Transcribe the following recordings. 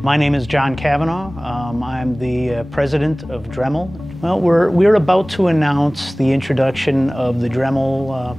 My name is John Cavanaugh. Um, I'm the uh, president of Dremel. Well, we're, we're about to announce the introduction of the Dremel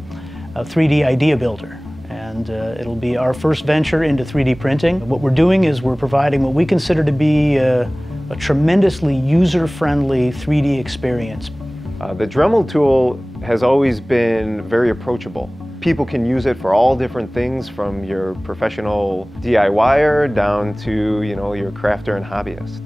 uh, 3D Idea Builder. And uh, it'll be our first venture into 3D printing. What we're doing is we're providing what we consider to be uh, a tremendously user-friendly 3D experience. Uh, the Dremel tool has always been very approachable. People can use it for all different things from your professional DIYer down to you know, your crafter and hobbyist.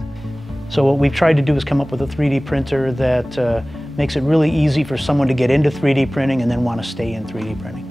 So what we've tried to do is come up with a 3D printer that uh, makes it really easy for someone to get into 3D printing and then want to stay in 3D printing.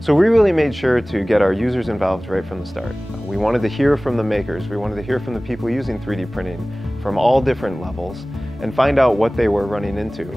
So we really made sure to get our users involved right from the start. We wanted to hear from the makers, we wanted to hear from the people using 3D printing from all different levels and find out what they were running into.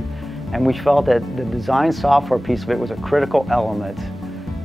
And we felt that the design software piece of it was a critical element.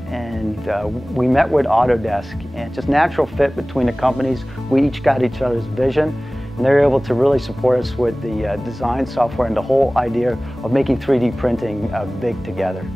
And uh, we met with Autodesk, and just natural fit between the companies. We each got each other's vision, and they were able to really support us with the uh, design software and the whole idea of making 3D printing uh, big together.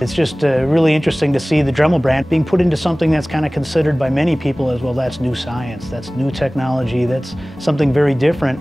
It's just uh, really interesting to see the Dremel brand being put into something that's kind of considered by many people as well, that's new science, that's new technology, that's something very different.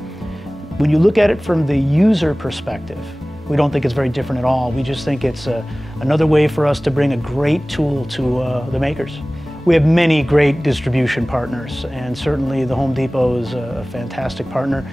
When you look at it from the user perspective, we don't think it's very different at all. We just think it's uh, another way for us to bring a great tool to uh, the makers. We have many great distribution partners, and certainly the Home Depot is a fantastic partner.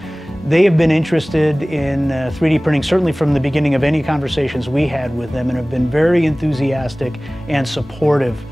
They have been interested in uh, 3D printing certainly from the beginning of any conversations we had with them and have been very enthusiastic and supportive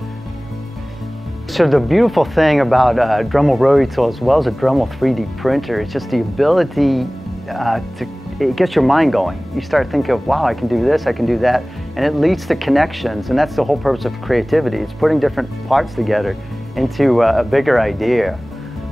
so the beautiful thing about uh, Dremel Rotary Tool as well as a Dremel 3D printer is just the ability uh, to, it gets your mind going. You start thinking of, wow, I can do this, I can do that, and it leads to connections, and that's the whole purpose of creativity. It's putting different parts together into uh, a bigger idea.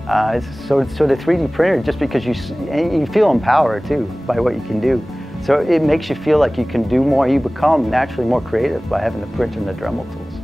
Uh, so, so the 3D printer, just because you, and you feel empowered too by what you can do. So it makes you feel like you can do more, you become naturally more creative by having the printer and the Dremel tools.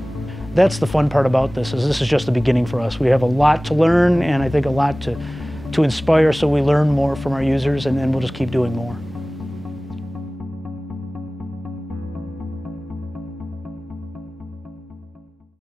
That's the fun part about this, is this is just the beginning for us. We have a lot to learn and I think a lot to to inspire so we learn more from our users and then we'll just keep doing more.